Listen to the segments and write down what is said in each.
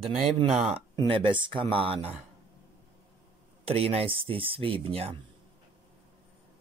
Dnevna nebeska mana 13. svibnja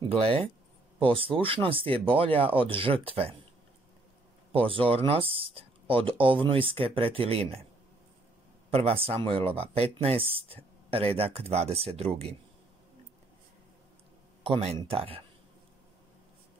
Gle, poslušnost je bolja od žrtve, pozornost od ovnujske pretiline. Prva Samuelova 15, redak 22. Komentar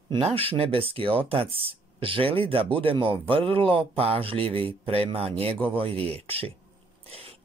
Naš nebeski otac želi da budemo vrlo pažljivi prema njegovoj riječi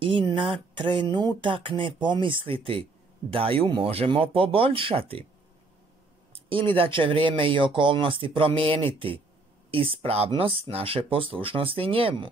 i na trenutak ne pomisliti da ju možemo poboljšati ili da će vrijeme i okolnosti promijeniti ispravnost naše poslušnosti njemu.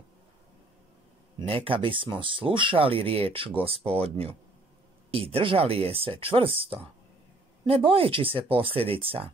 Neka bismo slušali riječ gospodnju i držali je se čvrsto, ne bojeći se posljedica,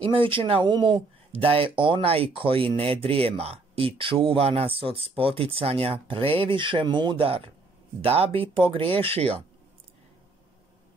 imajući na umu da je onaj koji ne drijema i čuva nas od spoticanja previše mudar da bi pogriješio.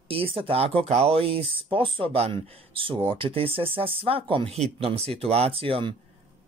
Isto tako kao i sposoban suočiti se sa svakom hitnom situacijom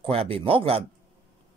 koja bi mogla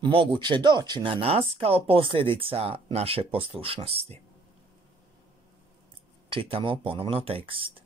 moguće doći na nas kao posljedica naše poslušnosti. Čitamo ponovno tekst.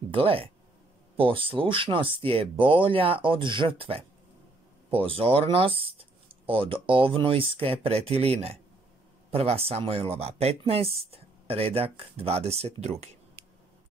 Gle, poslušnost je bolja od žrtve, pozornost od ovnujske pretiline. Prva Samuelova 15, redak 22.